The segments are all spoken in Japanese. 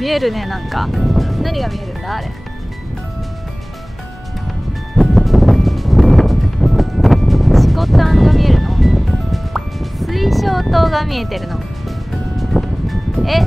見えるねなんか。何が見えるんだあれ。シコタンが見えるの？水晶島が見えてるの。え？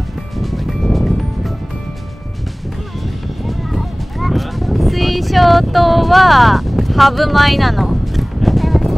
水晶島はハブ米なの。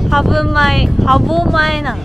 ハブ米ハボ米なの。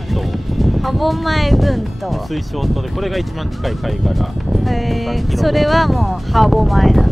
ハボ米群島水晶島でこれが一番近い貝殻へえそれはもうハボ米なの。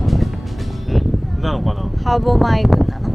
んなのかな？ハボ米群なの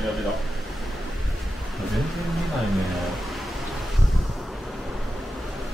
ベラベラ全然見ないね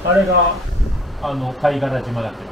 あれがあの貝殻島だけど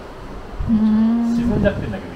うーん。沈んじゃってんだけど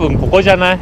分ここじゃない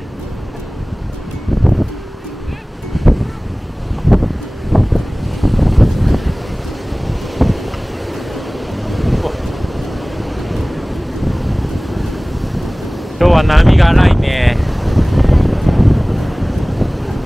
今日は波が荒いね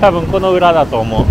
多分この裏だと思う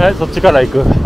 えそっちから行く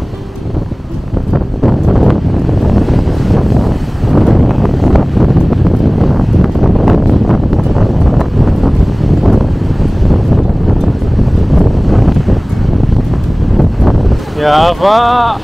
やば。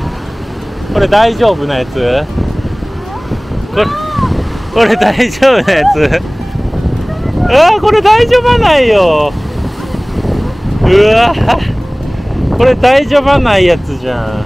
ーこれ大丈夫なやつ？これこれ大丈夫なやつ？あーこれ大丈夫ないよ。うわ。ーこれ大丈夫ないやつじゃん。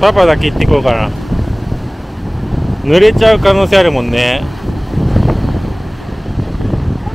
パパだけ行ってこうかな。濡れちゃう可能性あるもんね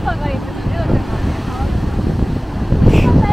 パパがいつもりょうちゃんが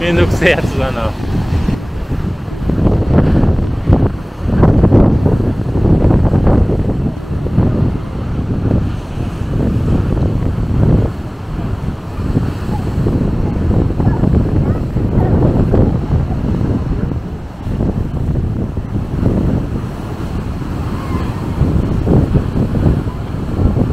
めんどくせえやつだな。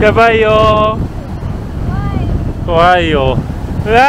やばいよー。怖いようわ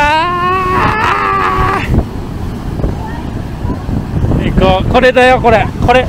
ー行こうこれだよこれこれ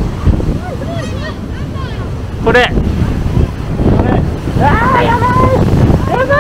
これこれあーやばいやば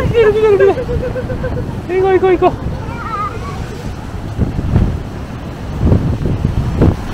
い来てる来てる来てる行こう行こう行こ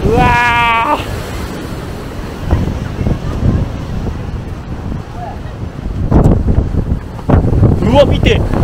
ううわーうわ見て。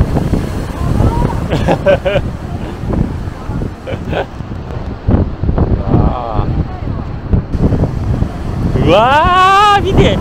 うわー見て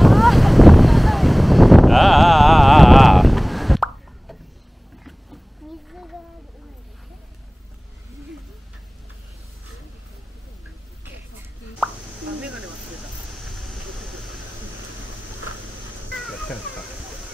あーあーあーあー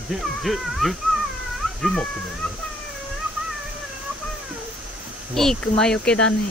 じゅじゅじゅ樹木のねいい熊よけだね。いい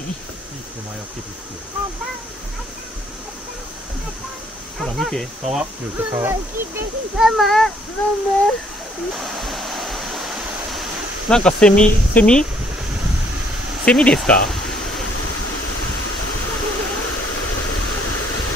熊よけですよ。ほら見て。川りょうちゃん川。なんかセミセミ？セミですか？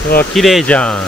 うわ綺麗じゃん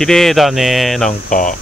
綺麗だねなんか。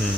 うん。マ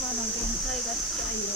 マの限界が近いよ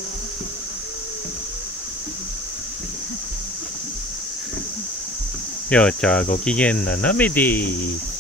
りょうちゃんご機嫌斜めでーす。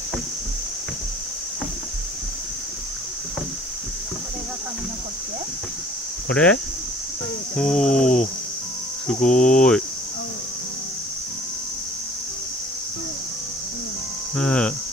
これ？おおすごい。うん。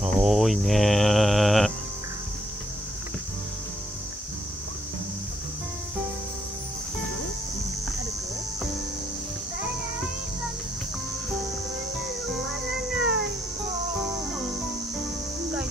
な青いね。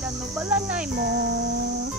登らないもん。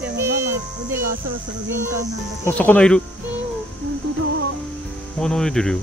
でもママ腕がそろそろ限界なんだけど。お魚いる。本当だ。魚泳いでるよ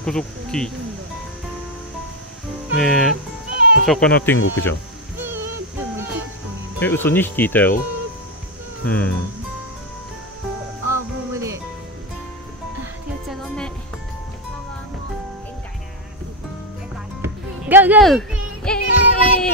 そこそこ大きい。ねえお魚天国じゃん。え嘘2匹いたよ。うん。あもう無理ありょうちゃんごめん。ゴーゴー。イエー。イ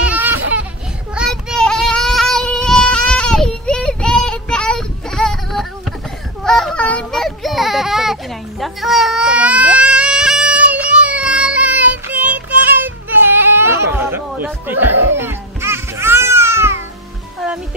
抱っこできないんだ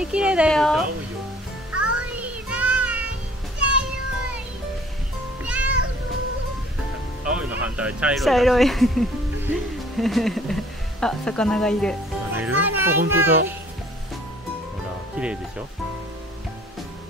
って綺麗だよ。青いの反対茶色い茶色い。あ魚がいる。あいる？あ本当だ。ほら綺麗でしょ？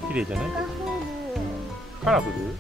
綺麗じゃない？カラフル？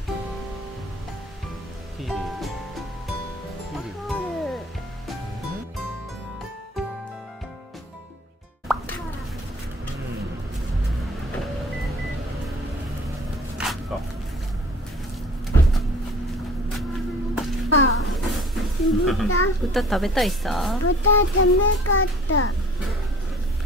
豚食べたいさ。豚食べかった。は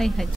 いはい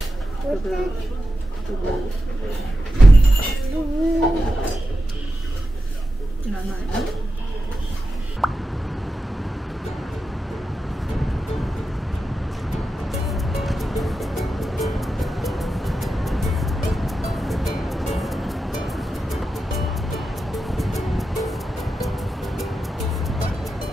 いらない。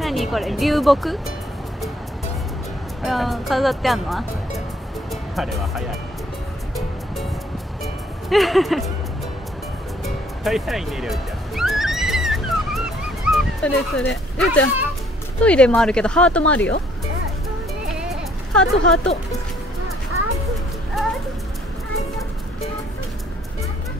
何これ流木？飾ってあんの彼は早い。早いねりょうちゃん。それそれ。りゅうちゃんトイレもあるけどハートもあるよ。ハートハート。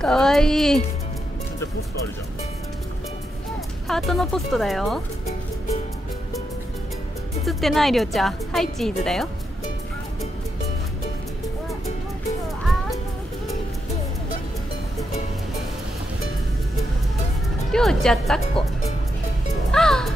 かわいい。ハートのポストだよ映ってないりょうちゃん。はいチーズだよ。りょうちゃんタッコ。あ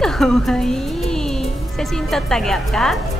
かわいい。写真撮ってあげようか。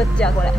よっちゃうこれ。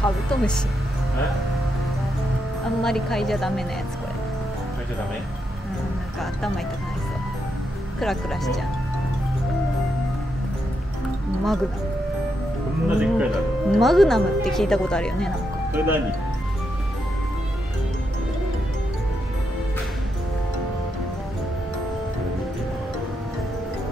カブトムシあんまり嗅いじゃダメなやつこれ。嗅いじゃダメ？うんなんか頭痛くなりそうクラクラしちゃう。マグナこんなでっかいだろム。マグナムって聞いたことあるよねなんか。これ何？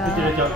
ゃめちだゃいっ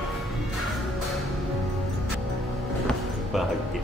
ぱい入って。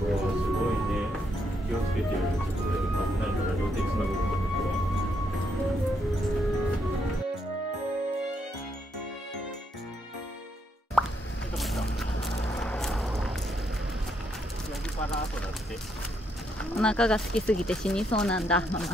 おーすごいね。気をつけてよ。ちょっとこれ危なから両手つなぐヤギパラートだって。お腹が好きすぎて死にそうなんだママ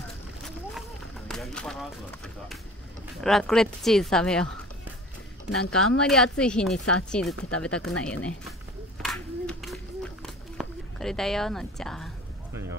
ヤギパラートだってさ。ラクレットチーズ食べよう。なんかあんまり暑い日にさチーズって食べたくないよね。これだよのんちゃん。何が？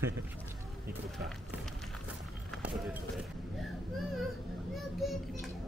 行こうか。これそれ。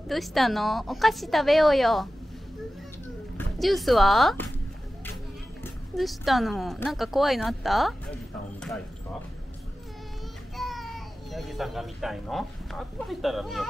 どうしたの？お菓子食べようよ。ジュースは？どうしたの？なんか怖いのあった？ヤギさんが見たいの？あと見たら見よう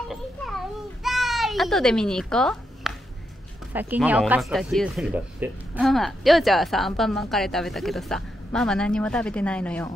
か。後で見に行こう。先にお菓子とジュース。ママりょうちゃんはさアンパンマンカレー食べたけどさママ何も食べてないのよ。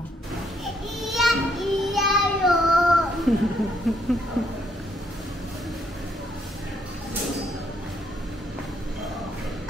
いやいやよあ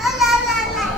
ららら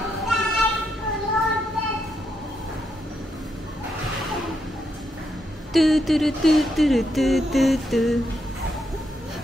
トトゥルトゥートゥルトゥートゥートゥ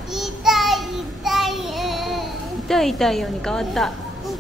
痛い痛い。痛い痛いように変わった。痛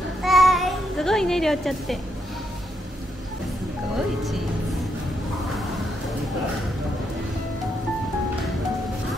い。すごいねりょうちゃんって。すごい。チー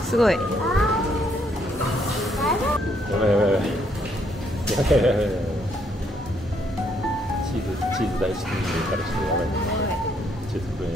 ズすごい。やばいやばいやばい。やばいやばいやばいチーズチーズ大好きからしてやばいチーズ食え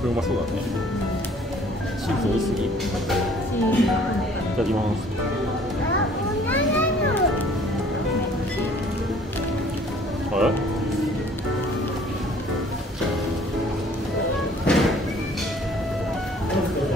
これうまそうだねチーズ多すぎいただきますあおならのえ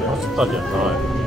パスタじゃない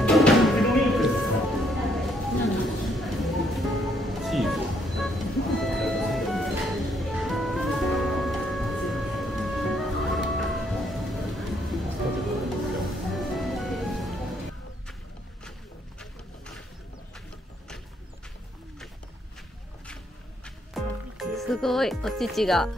すごい。お乳が。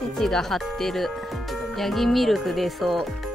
お乳が張ってる。ヤギミルク出そう。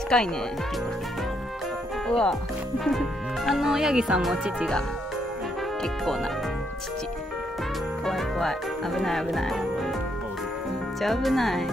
近いね。う。わ。あのヤギさんも乳が結構な。乳怖い。危ない危ない。めっちゃ危ない。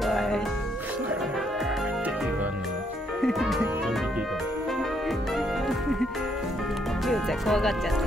怖い。ちゃん怖がっちゃって。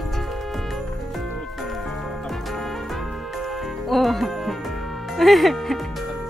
お。お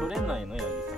取れないのヤギさ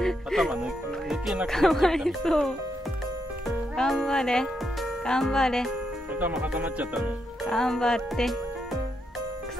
ん。頭抜抜けなくかわいそう頑張れ。頑張れ。た頭挟まっちゃったの頑張って。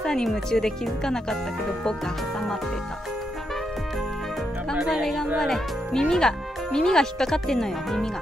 草に夢中で気づかなかったけど僕が挟まってた。頑張れ頑張れ耳が耳が引っかかってんのよ耳が。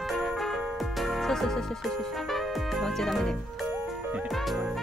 そうそうそうそうそうそう。触っちゃダメだよ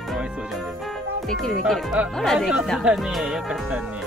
かわいそうじゃんできるできる。ほらできた。ねよかったね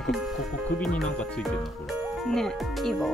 ここ首になんかついてるなこれ。ねえイボ。い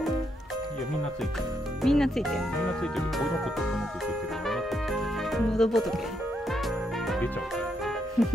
やみんなついてる。みんなついてる。みんなついてる。この子とこの子ついてるみんなついて。る喉仏。出ちゃう。ね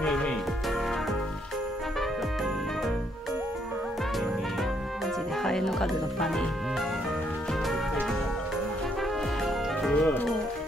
えねえ。マジでハエの数がパニー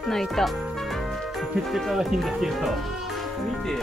泣いた。めっちゃ可愛いんだけど。見て。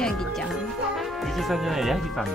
ヤギちゃん牛さんじゃないヤギさんだ。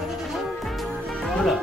ほら。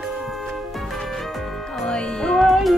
かわいい。可愛い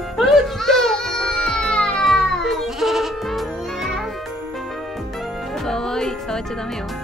かわいい。触っちゃダメよ。ヤギ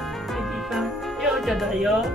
さん。ようちゃんだよ。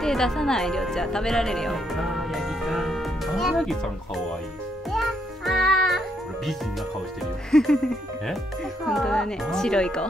手出さないりょうちゃん。食べられるよ。あヤギさん。あヤギさん。可愛いこれ美人な顔してるよえ本当だね白い子ヤ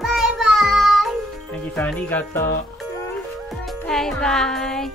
ギさん。ありがとうバイバイ。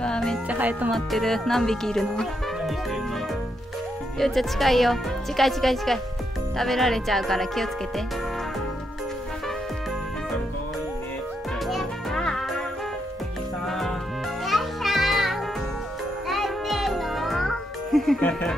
わあめっちゃハエ止まってる。何匹いるの？よっちゃん近いよ。近い近い近い。食べられちゃうから気をつけて。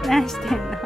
何してんの？